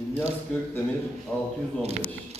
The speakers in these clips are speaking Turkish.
İlyas Gökdemir 615.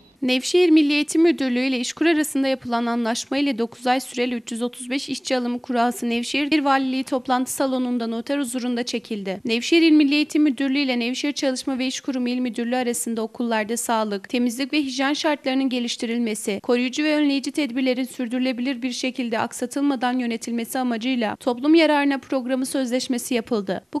Nevşehir Milli Eğitim Müdürlüğü ile İşkur arasında yapılan anlaşma ile 9 ay süreli 335 işçi alımı kurası Nevşehir Valiliği toplantı salonunda noter huzurunda çekildi. Nevşehir İl Milli Eğitim Müdürlüğü ile Nevşehir Çalışma ve İş Kurumu İl Müdürlüğü arasında okullarda sağlık, temizlik ve hijyen şartlarının geliştirilmesi, koruyucu ve önleyici tedbirlerin sürdürülebilir bir şekilde aksatılmadan yönetilmesi amacıyla toplum yararına programı sözleşmesi yapıldı. Bu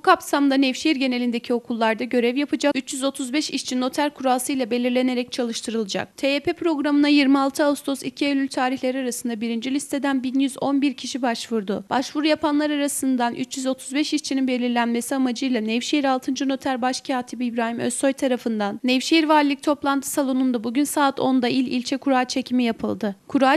kapsamda Nevşehir genelindeki okullarda görev yapacak 335 işçi noter kurası ile belirlenerek çalıştırılacak. TYP programına 26 Ağustos 2 Eylül tarihleri arasında birinci listeden 1111 kişi başvurdu. Başvuru yapanlar arasından 335 işçinin belirlenmesi amacıyla Nevşehir 6. Noter Başkatibi İbrahim Özsoy tarafından Nevşehir Valilik toplantı salonunda bugün saat 10'da il ilçe kura çekimi yapıldı. Kura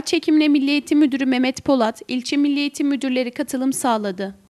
çekimine Milli Eğitim Müdürü Mehmet Polat, ilçe Milli Eğitim Müdürleri katılım sağladı.